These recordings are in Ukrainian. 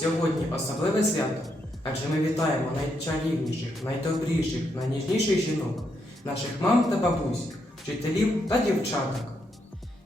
Сьогодні особливе свято, адже ми вітаємо найчарівніших, найдобріших, найніжніших жінок, наших мам та бабусь, вчителів та дівчаток.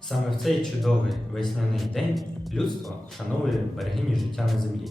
Саме в цей чудовий весняний день людство вшановує берегиню життя на землі,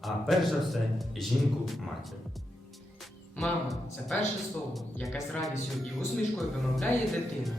а перш за все жінку матір. Мама це перше слово, яке з радістю і усмішкою вимовляє дитина.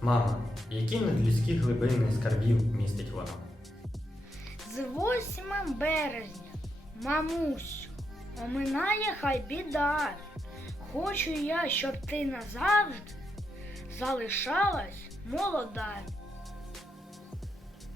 Мама, які надлюдські глибини скарбів містить вона? З 8 березня, мамусю, оминає хай біда. Хочу я, щоб ти назавжди залишалась молода.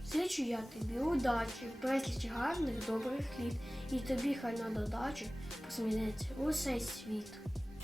Зичу я тобі удачі, безліч гарних добрих літ, і тобі хай на додачу посміється усей світ.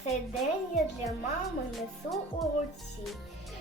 Цей день я для мами несу у руці.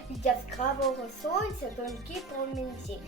Від яскравого сонця тонкі промінці,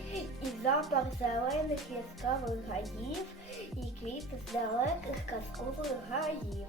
і запах зелених яскравих гаїв, і квіти з далеких казкових гаїв.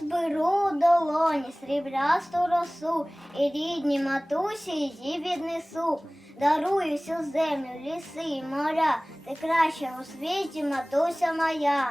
Беру у долоні сріблясту росу, і рідні матусі її віднесу. Дарую всю землю, ліси і моря, ти краща у світі, матуся моя.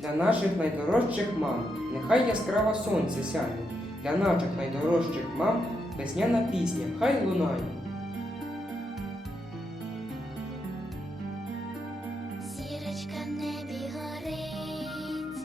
Для наших найдорожчих мам. Нехай яскраве сонце сяє. Для наших найдорожчих мам весняна пісня. Хай лунає. Зірочка в небі горить,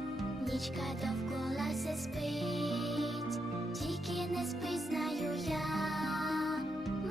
нічка довкола все спить, тільки не спить, знаю я,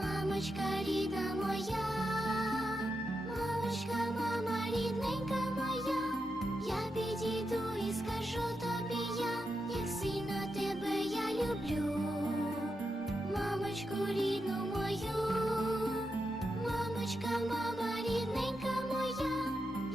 мамочка рідна моя, мамочка, мама рідненька моя, підійду і скажу тобі я, як сильно тебе я люблю, мамочку рідну мою. Мамочка, мама, рідненька моя,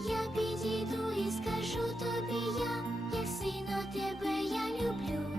я підійду і скажу тобі я, як сильно тебе я люблю,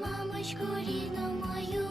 мамочку рідну мою.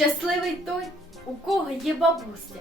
Щасливий той, у кого є бабуся,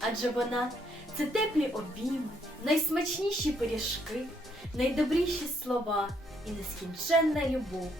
адже вона це теплі обійми, найсмачніші пиріжки, найдобріші слова і нескінченна любов.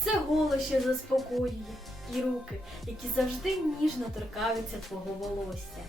Це голос, що заспокоює, і руки, які завжди ніжно торкаються твого волосся.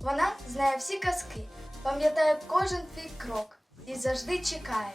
Вона знає всі казки, пам'ятає кожен твій крок і завжди чекає.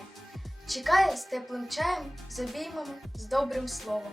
Чекає з теплим чаєм, з обіймами, з добрим словом.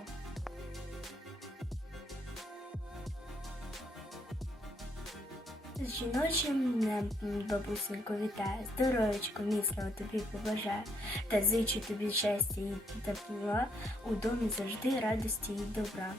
З жіночим днем, бабусенько, вітаю, здоров'ячко міцного тобі побажаю, та зичу тобі щастя і тепла, у домі завжди радості і добра.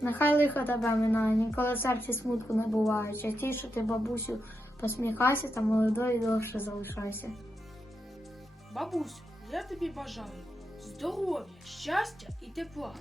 Нехай лихо тебе минає, ніколи серці смутку не буває. Частіше ти, бабусю, посміхайся та молодою довше залишайся. Бабусю, я тобі бажаю здоров'я, щастя і тепла,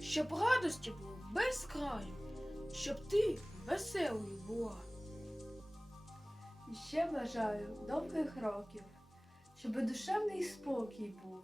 щоб радості було без краю, щоб ти веселою була. І ще бажаю довгих років, щоб душевний спокій був,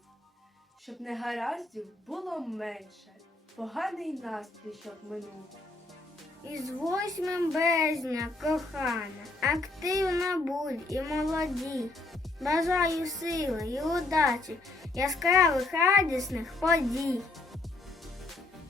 щоб негараздів було менше, поганий настрій, щоб минув. Із 8 березня, кохана, активна будь і молоді. Бажаю сили і удачі, яскравих радісних подій.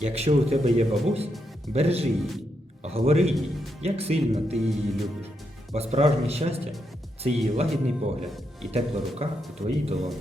Якщо у тебе є бабуся, бережи її, говори їй, як сильно ти її любиш, бо справжнє щастя це її лагідний погляд і тепла рука у твоїй долоні.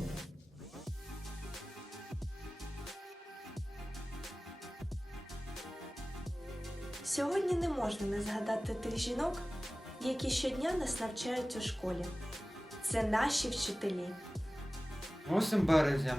Сьогодні не можна не згадати тих жінок, які щодня нас навчають у школі. Це наші вчителі. 8 березня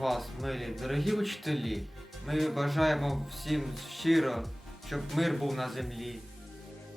вас, милі, дорогі учителі. Ми бажаємо всім щиро, щоб мир був на землі.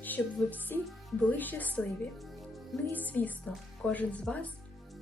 щоб ви всі були щасливі. Ну і звісно, кожен з вас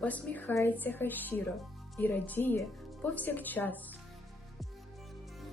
посміхається хай щиро і радіє повсякчас.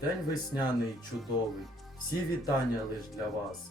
День весняний чудовий, всі вітання лиш для вас.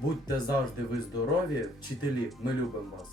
Будьте завжди ви здорові, вчителі, ми любимо вас.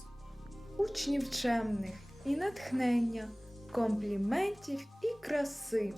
Учнів чемних і натхнення, компліментів і краси.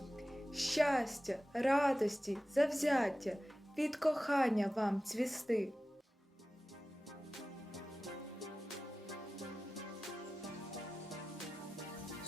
щастя, радості, завзяття, від кохання вам цвісти.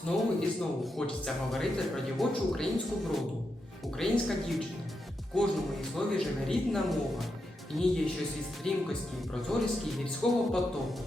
Знову і знову хочеться говорити про дівочу українську вроду. Українська дівчина. В кожному її слові живе рідна мова. В ній є щось із стрімкості і прозорості гірського потоку.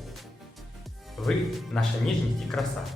Ви наша ніжність і краса,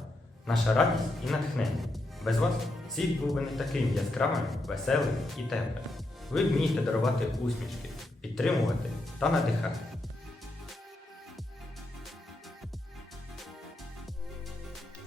наша радість і натхнення. Без вас світ був би не таким яскравим, веселим і теплим. Ви вмієте дарувати усмішки, підтримувати та надихати.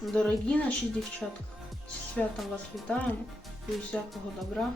Дорогі наші дівчатка, зі святом вас вітаємо і усякого добра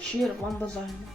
щиро вам бажаємо.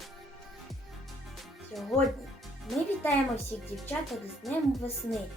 Сьогодні ми вітаємо всіх дівчаток з Днем весни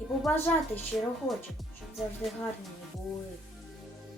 і побажати щиро хочу, щоб завжди гарними були.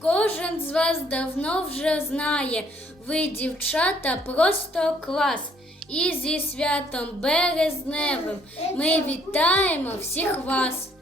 Кожен з вас давно вже знає, ви, дівчата, просто клас. І зі святом березневим ми вітаємо всіх вас.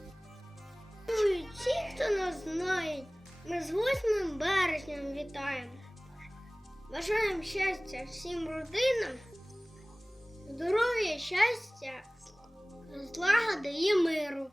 Всі, хто нас знає, ми з 8 березням вітаємо. Бажаємо щастя всім родинам, здоров'я, щастя, злагоди і миру.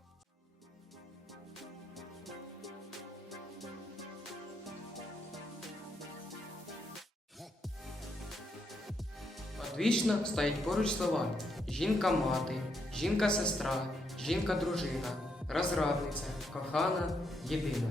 Одвічно стоять поруч слова жінка-мати, жінка-сестра, жінка-дружина, розрадниця, кохана, єдина.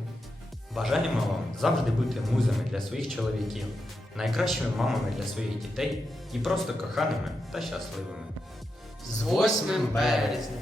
Бажаємо вам завжди бути музами для своїх чоловіків, найкращими мамами для своїх дітей і просто коханими та щасливими. З 8 березня!